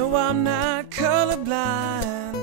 No, I'm not colorblind.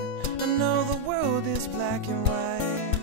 I know the world is black and white.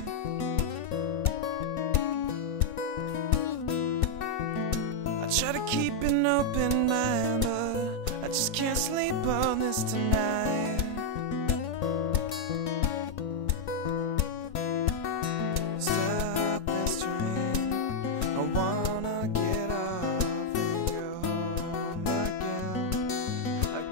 I try to keep an open mind, but I just can't sleep on this tonight.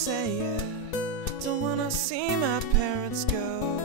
Say. Don't wanna see my parents go.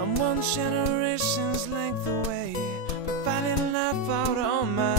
I'm one generation's length away, finding life out on my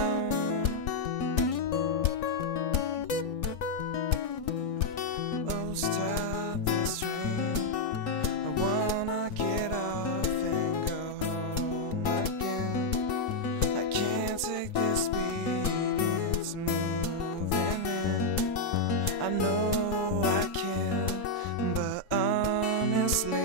honestly,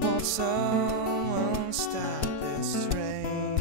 won't someone stop this train?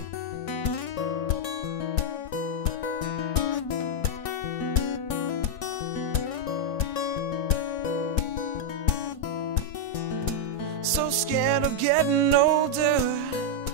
So scared of getting older.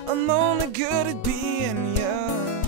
I'm only good at being young.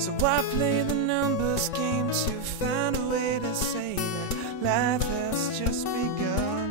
So I play the numbers game to find a way to say that life has just begun.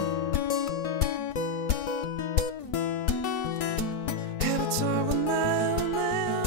Had a talk with my old man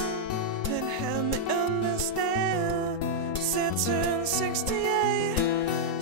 that helped me understand. Said turn 68,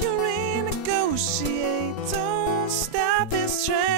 you renegotiate. Don't stop this train.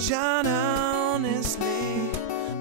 John. Honestly,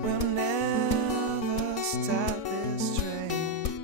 will never stop this train.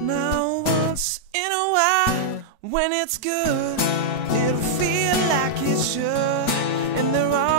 Now, once in a while, when it's good, it'll feel like it should. And they're all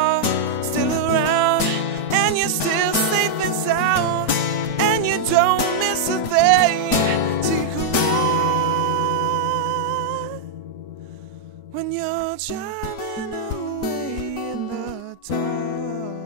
when you're driving away in the dark,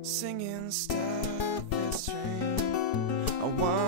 singing "Stop This Train." I wanna